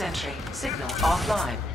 sentry. Signal offline.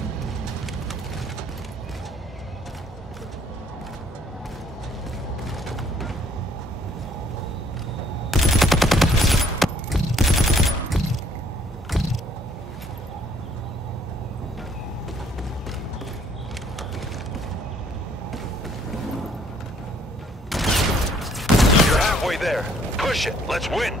Let's win.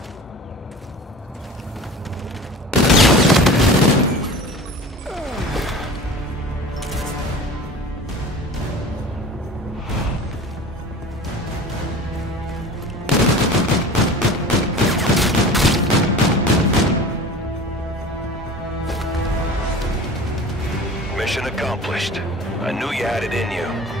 Mission accomplished. I knew you had it in you.